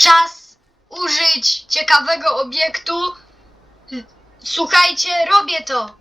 Czas użyć ciekawego obiektu. Słuchajcie, robię to.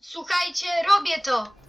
Słuchajcie, robię to.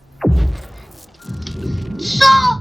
Co?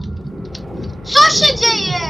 Co się dzieje?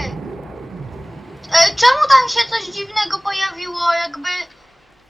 E, czemu tam się coś dziwnego pojawiło? Jakby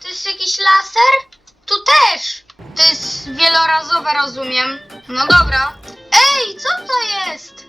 to jest jakiś laser? Tu też. To jest wielorazowe, rozumiem. No dobra. Ej, co to jest?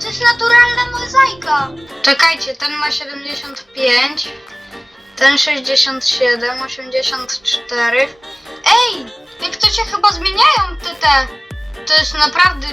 To jest naturalna mozaika. Czekajcie, ten ma 75, ten 67, 84. Ej, jak to się chyba zmieniają te te. To jest naprawdę.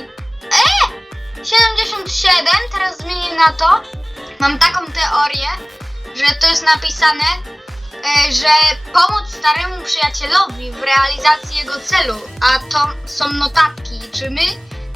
E! 77, teraz zmienię na to. Mam taką teorię, że to jest napisane, e, że pomóc staremu przyjacielowi w realizacji jego celu, a to są notatki. Czy my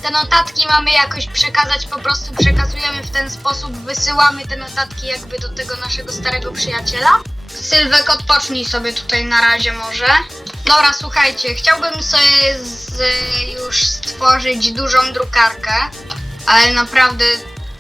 te notatki mamy jakoś przekazać, po prostu przekazujemy w ten sposób, wysyłamy te notatki jakby do tego naszego starego przyjaciela? Sylwek, odpocznij sobie tutaj na razie może. Dobra, słuchajcie, chciałbym sobie z, już stworzyć dużą drukarkę, ale naprawdę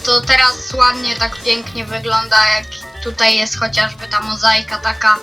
to teraz ładnie, tak pięknie wygląda, jak tutaj jest chociażby ta mozaika taka.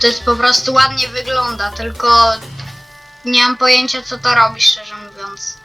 To jest po prostu ładnie wygląda, tylko nie mam pojęcia co to robi, szczerze mówiąc.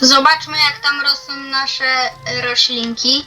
Zobaczmy jak tam rosną nasze roślinki.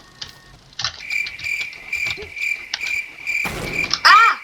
A!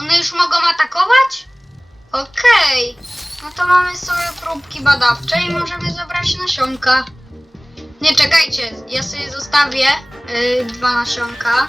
One już mogą atakować? Okej. No to mamy sobie próbki badawcze i możemy zabrać nasionka. Nie, czekajcie, ja sobie zostawię y, dwa nasionka,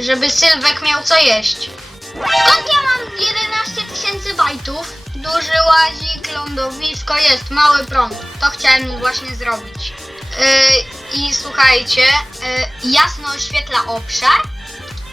żeby Sylwek miał co jeść. Skąd ja mam 11 tysięcy bajtów? Duży łazik, lądowisko, jest mały prąd. To chciałem właśnie zrobić. Y, I słuchajcie, y, jasno oświetla obszar.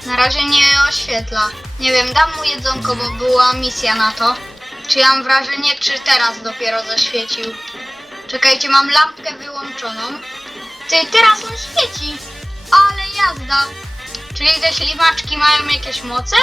Na razie nie oświetla. Nie wiem, dam mu jedzonko, bo była misja na to. Czy ja mam wrażenie, czy teraz dopiero zaświecił? Czekajcie, mam lampkę wyłączoną. Ty, teraz on świeci. Ale jazda. Czyli te ślimaczki mają jakieś moce?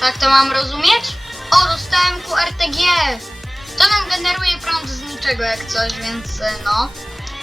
Tak to mam rozumieć? O, dostałem QRTG. To nam generuje prąd z niczego jak coś, więc e, no.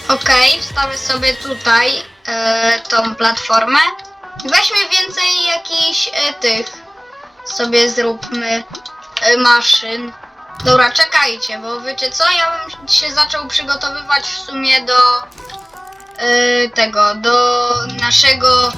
Okej, wstawię sobie tutaj e, tą platformę. Weźmy więcej jakichś e, tych. Sobie zróbmy maszyn. Dobra, czekajcie, bo wiecie co? Ja bym się zaczął przygotowywać w sumie do e, tego, do naszego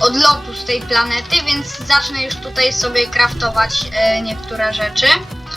odlotu z tej planety, więc zacznę już tutaj sobie kraftować e, niektóre rzeczy.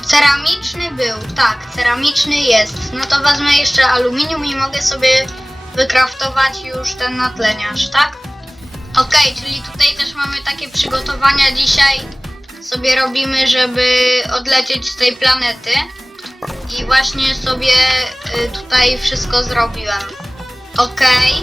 Ceramiczny był, tak, ceramiczny jest. No to wezmę jeszcze aluminium i mogę sobie wykraftować już ten natleniarz, tak? Okej, czyli tutaj też mamy takie przygotowania dzisiaj sobie robimy, żeby odlecieć z tej planety. I właśnie sobie y, tutaj wszystko zrobiłem. Okej.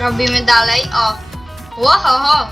Robimy dalej. O. Łohoho.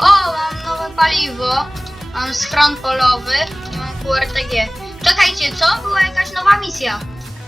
O, mam nowe paliwo. Mam schron polowy i mam QRTG. Czekajcie, co? Była jakaś nowa misja.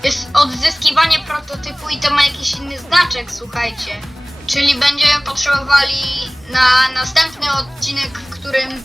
Jest odzyskiwanie prototypu i to ma jakiś inny znaczek, słuchajcie. Czyli będziemy potrzebowali na następny odcinek, w którym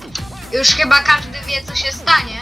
już chyba każdy wie, co się stanie.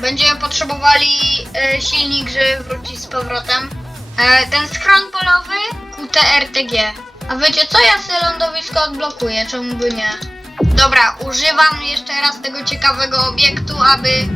Będziemy potrzebowali e, silnik, żeby wrócić z powrotem. E, ten schron polowy QTRTG. A wiecie co? Ja sobie lądowisko odblokuję, czemu by nie? Dobra, używam jeszcze raz tego ciekawego obiektu, aby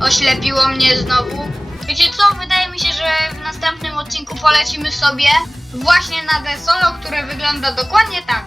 oślepiło mnie znowu. Wiecie co? Wydaje mi się, że w następnym odcinku polecimy sobie właśnie na The Solo, które wygląda dokładnie tak.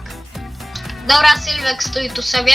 Dobra, Sylwek, stój tu sobie.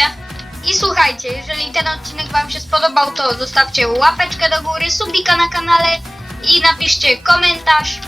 I słuchajcie, jeżeli ten odcinek Wam się spodobał, to zostawcie łapeczkę do góry, subika na kanale i napiszcie komentarz.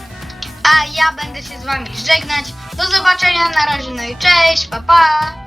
A ja będę się z Wami żegnać. Do zobaczenia, na razie, no i cześć, pa pa!